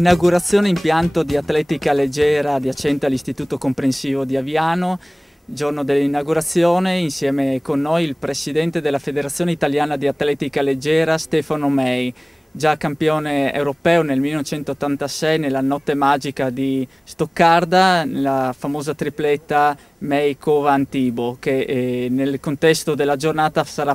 Inaugurazione impianto di atletica leggera adiacente all'Istituto Comprensivo di Aviano. Giorno dell'inaugurazione insieme con noi il presidente della Federazione Italiana di Atletica Leggera Stefano Mei già campione europeo nel 1986 nella notte magica di Stoccarda, nella famosa tripletta May Covan Tibo che eh, nel contesto della giornata sarà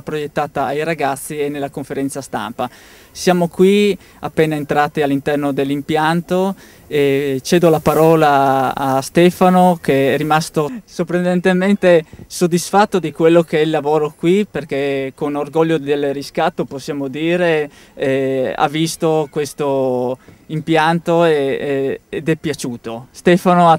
proiettata ai ragazzi e nella conferenza stampa. Siamo qui appena entrati all'interno dell'impianto e cedo la parola a Stefano che è rimasto sorprendentemente soddisfatto di quello che è il lavoro qui perché con orgoglio del riscatto possiamo dire eh, ha visto questo impianto e, e, ed è piaciuto. Stefano a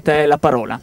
te la parola.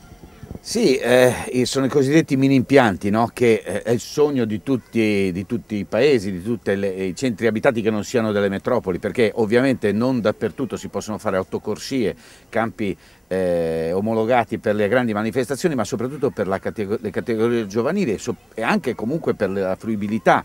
Sì, eh, sono i cosiddetti mini impianti, no? che eh, è il sogno di tutti, di tutti i paesi, di tutti i centri abitati che non siano delle metropoli, perché ovviamente non dappertutto si possono fare autocorsie, campi eh, omologati per le grandi manifestazioni, ma soprattutto per categ le categorie giovanili e anche comunque per la fruibilità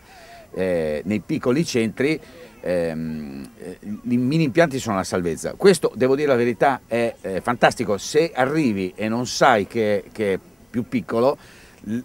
eh, nei piccoli centri ehm, eh, i mini impianti sono la salvezza. Questo, devo dire la verità, è, è fantastico. Se arrivi e non sai che, che è più piccolo,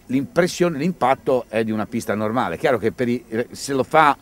l'impressione, l'impatto è di una pista normale. Chiaro che i, se lo fa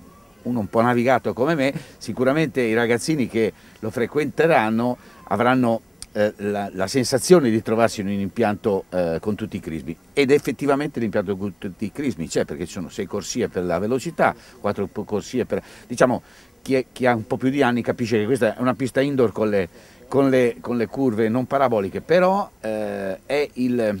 uno un po' navigato come me, sicuramente i ragazzini che lo frequenteranno avranno eh, la, la, sensazione di trovarsi in un impianto eh, con tutti i crismi. Ed effettivamente l'impianto con tutti i crismi c'è perché ci sono sei corsie per la velocità, quattro corsie per... diciamo chi, è, chi ha un po' più di anni capisce che questa è una pista indoor con le, con le, con le curve non paraboliche, però eh, è il,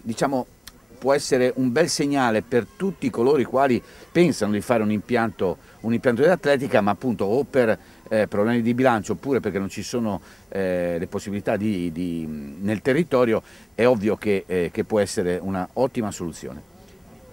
diciamo, può essere un bel segnale per tutti coloro i quali pensano di fare un impianto, un impianto di atletica, ma appunto o per eh, problemi di bilancio oppure perché non ci sono eh, le possibilità di, di, nel territorio, è ovvio che, eh, che può essere un'ottima soluzione.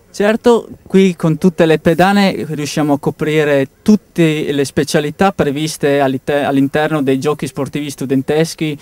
Certo, qui con tutte le pedane riusciamo a coprire tutte le specialità previste all'interno dei giochi sportivi studenteschi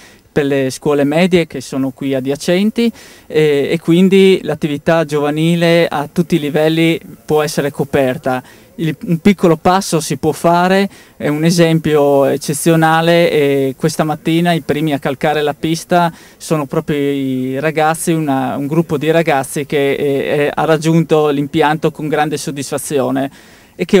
per le scuole medie che sono qui adiacenti e, e quindi l'attività giovanile a tutti i livelli può essere coperta. Il, un piccolo passo si può fare, è un esempio eccezionale e questa mattina i primi a calcare la pista sono proprio i ragazzi, una, un gruppo di ragazzi che è, ha raggiunto l'impianto con grande soddisfazione e che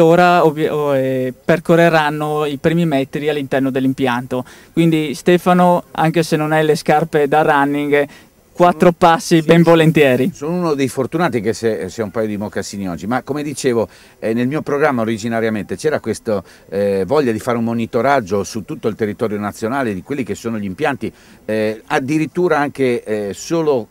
ora eh, percorreranno i primi metri all'interno dell'impianto. Quindi Stefano, anche se non hai le scarpe da running, quattro passi ben volentieri. Sono uno dei fortunati che si è un paio di mocassini oggi, ma come dicevo eh, nel mio programma originariamente c'era questa eh, voglia di fare un monitoraggio su tutto il territorio nazionale di quelli che sono gli impianti, eh, addirittura anche eh, solo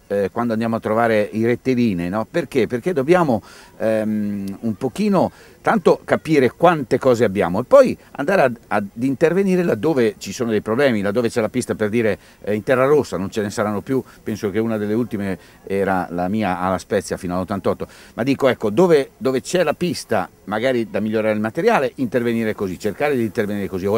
eh, quando andiamo a trovare i rettilinei, no? perché? Perché dobbiamo ehm, un pochino tanto capire quante cose abbiamo e poi andare ad intervenire laddove ci sono dei problemi, laddove c'è la pista per dire eh, in terra rossa, non ce ne saranno più, penso che una delle ultime era la mia alla Spezia fino all'88, ma dico ecco, dove, dove c'è la pista magari da migliorare il materiale, intervenire così, cercare di intervenire così o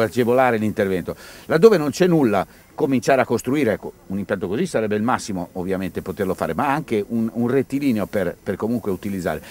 agevolare l'intervento, laddove non c'è nulla, cominciare a costruire, ecco, un impianto così sarebbe il massimo ovviamente poterlo fare, ma anche un, un rettilineo per, per comunque utilizzare.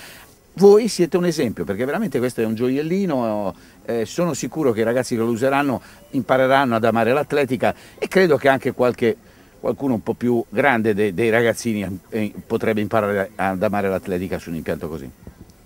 Voi siete un esempio perché veramente questo è un gioiellino, eh, sono sicuro che i ragazzi che lo useranno impareranno ad amare l'atletica e credo che anche qualche, qualcuno un po' più grande dei, dei ragazzini eh, potrebbe imparare ad amare l'atletica su un impianto così.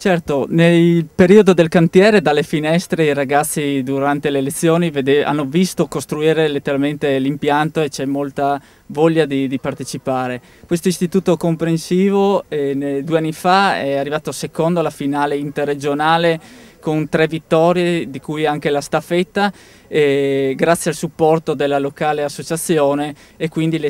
Certo, nel periodo del cantiere dalle finestre i ragazzi durante le lezioni vede, hanno visto costruire letteralmente l'impianto e c'è molta voglia di, di, partecipare. Questo istituto comprensivo eh, due anni fa è arrivato secondo alla finale interregionale con tre vittorie, di cui anche la staffetta, eh, grazie al supporto della locale associazione e quindi le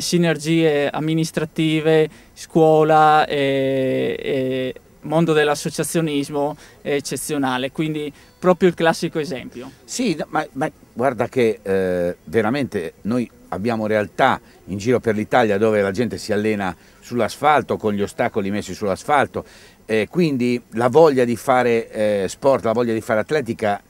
sinergie amministrative, scuola e, e mondo dell'associazionismo è eccezionale, quindi proprio il classico esempio. Sì, ma, ma guarda che eh, veramente noi abbiamo realtà in giro per l'Italia dove la gente si allena sull'asfalto con gli ostacoli messi sull'asfalto eh, quindi la voglia di fare eh, sport, la voglia di fare atletica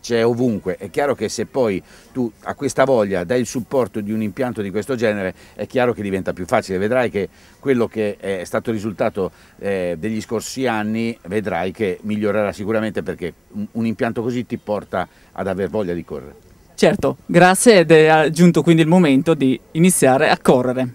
c'è ovunque. È chiaro che se poi tu a questa voglia dai il supporto di un impianto di questo genere, è chiaro che diventa più facile. Vedrai che quello che è stato il risultato eh, degli scorsi anni, vedrai che migliorerà sicuramente perché un, un impianto così ti porta ad aver voglia di correre. Certo, grazie ed è giunto quindi il momento di iniziare a correre.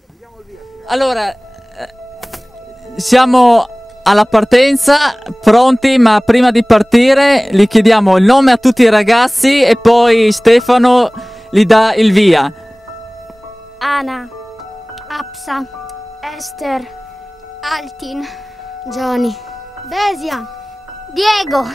Allora, eh, siamo alla partenza, pronti, ma prima di partire gli chiediamo il nome a tutti i ragazzi e poi Stefano gli dà il via. Ana, Apsa, Esther, Altin, Johnny, Besia, Diego,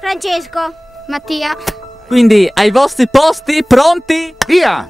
Francesco, Mattia. Quindi ai vostri posti, pronti? Via!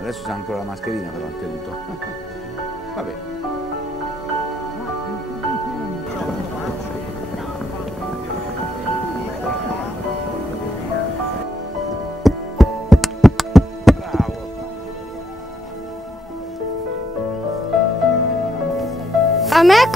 Adesso c'è ancora la mascherina però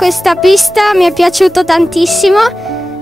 questa pista mi è piaciuta tantissimo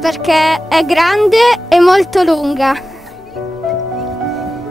perché è grande e molto lunga.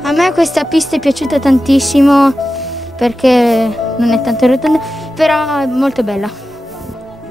A me questa pista è piaciuta tantissimo perché non è tanto rotonda, però è molto bella.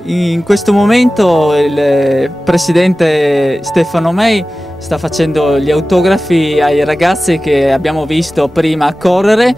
In questo momento il presidente Stefano May sta facendo gli autografi ai ragazzi che abbiamo visto prima correre,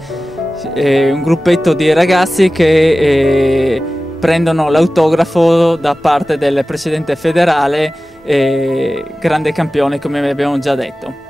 eh, un gruppetto di ragazzi che eh, prendono l'autografo da parte del presidente federale, eh, grande campione come abbiamo già detto.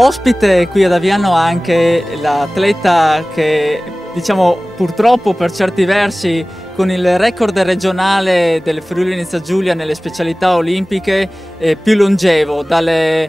Ospite qui ad Aviano anche l'atleta che diciamo purtroppo per certi versi con il record regionale del Friuli Venezia Giulia nelle specialità olimpiche eh, più longevo. Dalle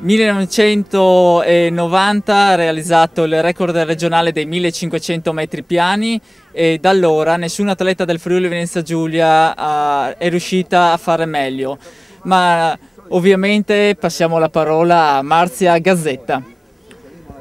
1990 ha realizzato il record regionale dei 1500 metri piani e da allora nessun atleta del Friuli Venezia Giulia ha, è riuscita a fare meglio. Ma Ovviamente passiamo la parola a Marzia Gazzetta.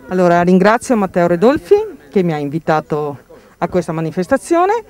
Allora ringrazio Matteo Redolfi che mi ha invitato a questa manifestazione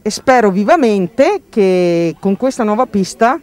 e spero vivamente che con questa nuova pista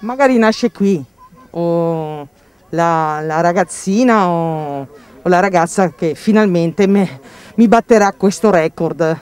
magari nasce qui o la, la ragazzina o, o, la ragazza che finalmente me, mi batterà questo record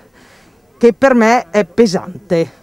che per me è pesante.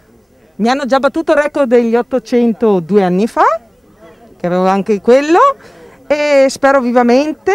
Mi hanno già battuto il record degli 800 due anni fa che avevo anche quello e spero vivamente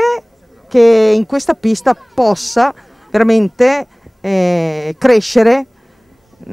che in questa pista possa veramente eh, crescere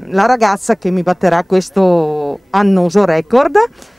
la ragazza che mi batterà questo annoso record.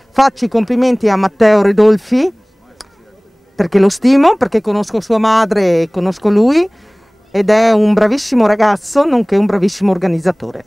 Faccio i complimenti a Matteo Ridolfi perché lo stimo, perché conosco sua madre e conosco lui ed è un bravissimo ragazzo nonché un bravissimo organizzatore.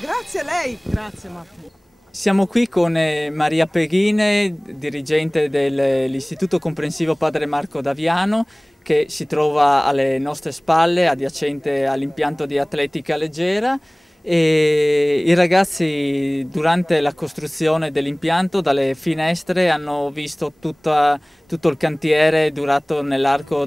Grazie a lei. Grazie Matteo. Siamo qui con eh, Maria Peghine, dirigente dell'Istituto Comprensivo Padre Marco Daviano, che si trova alle nostre spalle, adiacente all'impianto di atletica leggera. E I ragazzi durante la costruzione dell'impianto dalle finestre hanno visto tutta, tutto il cantiere durato nell'arco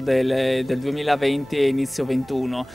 del, del 2020 e inizio 2021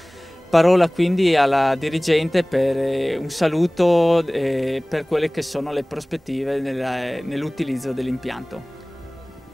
parola quindi alla dirigente per eh, un saluto eh, per quelle che sono le prospettive nell'utilizzo dell'impianto.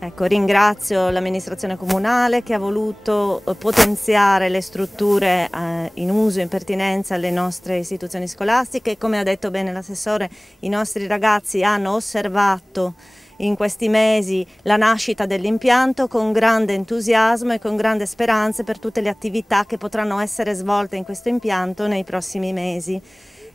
Ecco, ringrazio l'amministrazione comunale che ha voluto eh, potenziare le strutture in uso in pertinenza alle nostre istituzioni scolastiche. Come ha detto bene l'assessore, i nostri ragazzi hanno osservato in questi mesi la nascita dell'impianto con grande entusiasmo e con grande speranze per tutte le attività che potranno essere svolte in questo impianto nei prossimi mesi.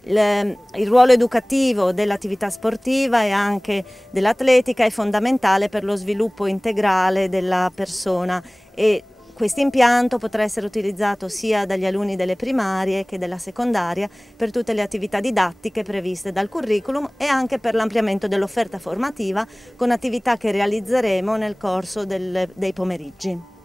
Il, il ruolo educativo dell'attività sportiva e anche dell'atletica è fondamentale per lo sviluppo integrale della persona e questo impianto potrà essere utilizzato sia dagli alunni delle primarie che della secondaria per tutte le attività didattiche previste dal curriculum e anche per l'ampliamento dell'offerta formativa con attività che realizzeremo nel corso del, dei pomeriggi.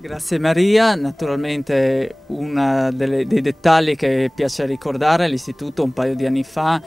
Grazie Maria, naturalmente uno dei dettagli che piace ricordare, l'istituto un paio di anni fa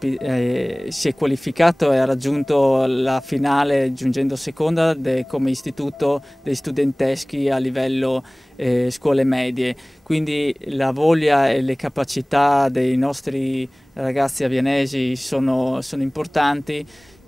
eh, si è qualificato e ha raggiunto la finale giungendo seconda de, come istituto dei studenteschi a livello eh, scuole medie, quindi la voglia e le capacità dei nostri ragazzi avianesi sono, sono importanti,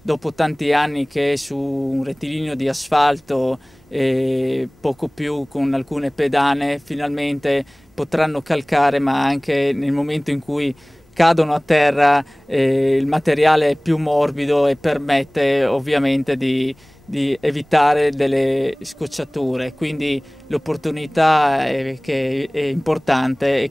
dopo tanti anni che su un rettilineo di asfalto e poco più con alcune pedane finalmente potranno calcare ma anche nel momento in cui cadono a terra eh, il materiale è più morbido e permette ovviamente di, di evitare delle scocciature. Quindi l'opportunità è, è, importante e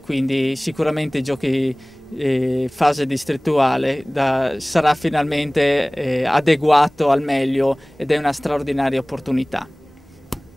quindi sicuramente i giochi eh, fase distrettuale da, sarà finalmente eh, adeguato al meglio ed è una straordinaria opportunità.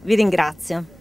Vi ringrazio.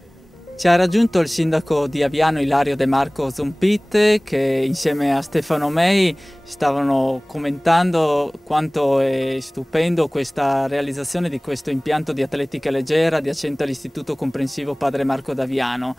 Ci ha raggiunto il sindaco di Aviano Ilario De Marco Zompit che insieme a Stefano Mei stavano commentando quanto è stupendo questa realizzazione di questo impianto di atletica leggera adiacente all'Istituto Comprensivo Padre Marco d'Aviano.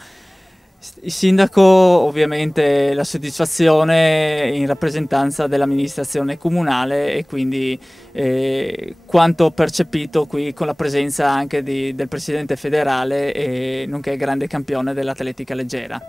Il sindaco ovviamente la soddisfazione in rappresentanza dell'amministrazione comunale e quindi eh, quanto percepito qui con la presenza anche di, del presidente federale e nonché grande campione dell'atletica leggera.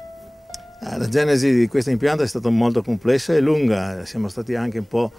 Ah, la genesi di questo impianto è stata molto complessa e lunga, siamo stati anche un po'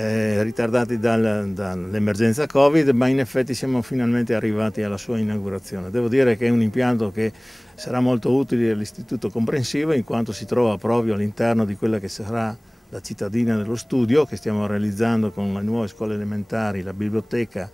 eh, ritardati dal, dall'emergenza Covid, ma in effetti siamo finalmente arrivati alla sua inaugurazione. Devo dire che è un impianto che sarà molto utile all'Istituto Comprensivo in quanto si trova proprio all'interno di quella che sarà la cittadina dello studio che stiamo realizzando con le nuove scuole elementari, la biblioteca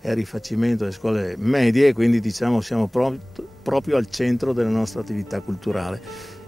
e il rifacimento delle scuole medie, quindi diciamo siamo pro proprio al centro della nostra attività culturale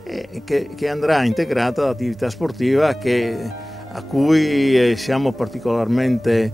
e che, che andrà integrata all'attività sportiva che a cui eh, siamo particolarmente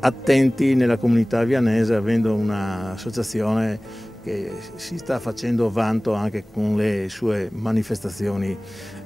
attenti nella comunità vianese avendo un'associazione che si sta facendo vanto anche con le sue manifestazioni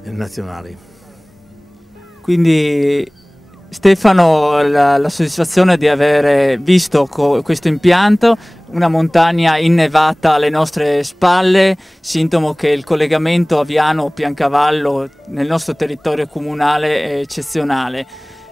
nazionali. Quindi Stefano, la, la soddisfazione di aver visto questo impianto, una montagna innevata alle nostre spalle, sintomo che il collegamento Aviano-Piancavallo nel nostro territorio comunale è eccezionale.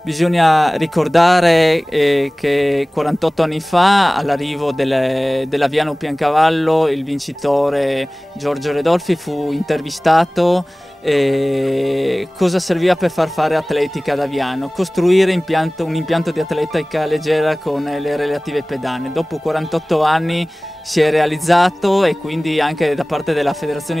Bisogna ricordare eh, che 48 anni fa, all'arrivo dell'Aviano Piancavallo, il vincitore Giorgio Redolfi fu intervistato e cosa serviva per far fare atletica ad Aviano? Costruire impianto, un impianto di atletica leggera con le relative pedane. Dopo 48 anni si è realizzato e quindi anche da parte della Federazione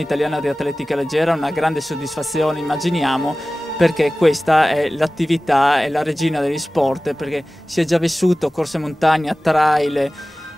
Italiana di Atletica Leggera una grande soddisfazione, immaginiamo, perché questa è l'attività, è la regina degli sport, perché si è già vissuto corse montagna, trail,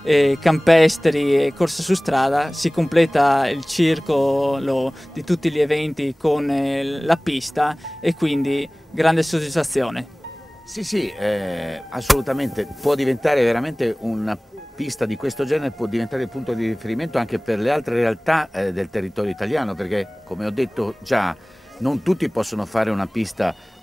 eh, campestri e corse su strada, si completa il circolo di tutti gli eventi con eh, la pista e quindi grande soddisfazione. Sì, sì, eh, assolutamente, può diventare veramente una pista di questo genere, può diventare il punto di riferimento anche per le altre realtà eh, del territorio italiano, perché come ho detto già, non tutti possono fare una pista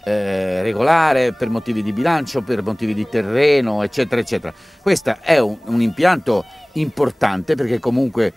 eh, regolare per motivi di bilancio, per motivi di terreno, eccetera, eccetera. Questo è un, un impianto importante perché comunque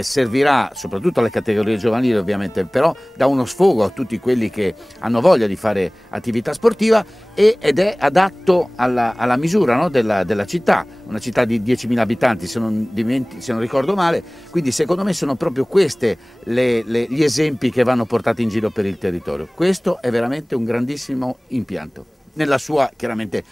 servirà soprattutto alle categorie giovanili ovviamente, però dà uno sfogo a tutti quelli che hanno voglia di fare attività sportiva ed è adatto alla, alla misura no, della, della, città, una città di 10.000 abitanti se non, se non, ricordo male, quindi secondo me sono proprio questi gli esempi che vanno portati in giro per il territorio. Questo è veramente un grandissimo impianto, nella sua chiaramente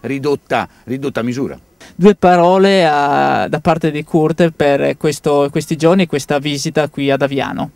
ridotta, ridotta misura due parole a, da parte di Kurt per questo, questi giorni, questa visita qui ad Aviano.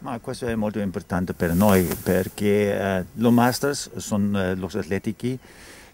Ma questo è molto importante per noi perché eh, lo Masters sono eh, los atletici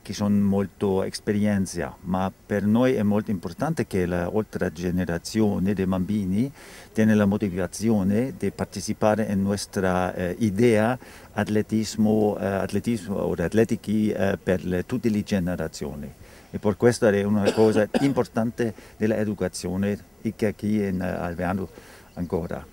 che sono molto esperienza, ma per noi è molto importante che l'altra generazione dei bambini tiene la motivazione di partecipare in nostra eh, idea atletismo, eh, atletismo o atletici eh, per le, tutte le generazioni e per questo è una cosa importante dell'educazione che qui in Alveano ancora.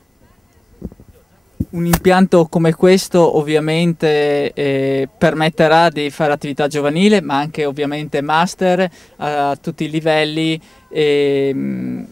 Un impianto come questo ovviamente eh, permetterà di fare attività giovanile ma anche ovviamente master a, tutti i livelli e,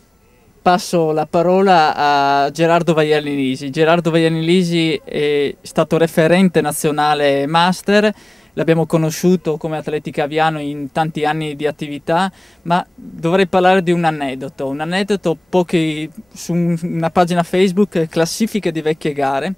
passo la parola a Gerardo Vaialinisi. Gerardo Vaialinisi è stato referente nazionale master, l'abbiamo conosciuto come atletica aviano in tanti anni di attività, ma dovrei parlare di un aneddoto, un aneddoto pochi, su una pagina Facebook, classifiche di vecchie gare.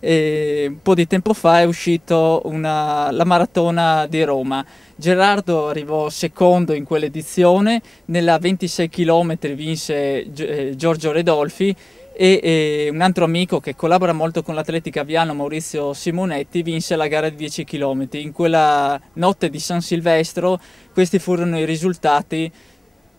E un po' di tempo fa è uscito una, la maratona di Roma. Gerardo arrivò secondo in quell'edizione, nella 26 km vinse eh, Giorgio Redolfi e, e, un altro amico che collabora molto con l'atletica aviano, Maurizio Simonetti, vinse la gara di 10 km. In quella notte di San Silvestro questi furono i risultati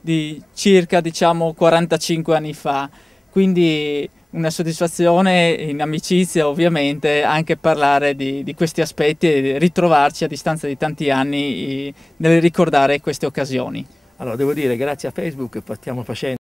di circa diciamo, 45 anni fa. Quindi una soddisfazione in amicizia ovviamente anche parlare di, di, questi aspetti e ritrovarci a distanza di tanti anni nel ricordare queste occasioni. Allora devo dire grazie a Facebook stiamo facendo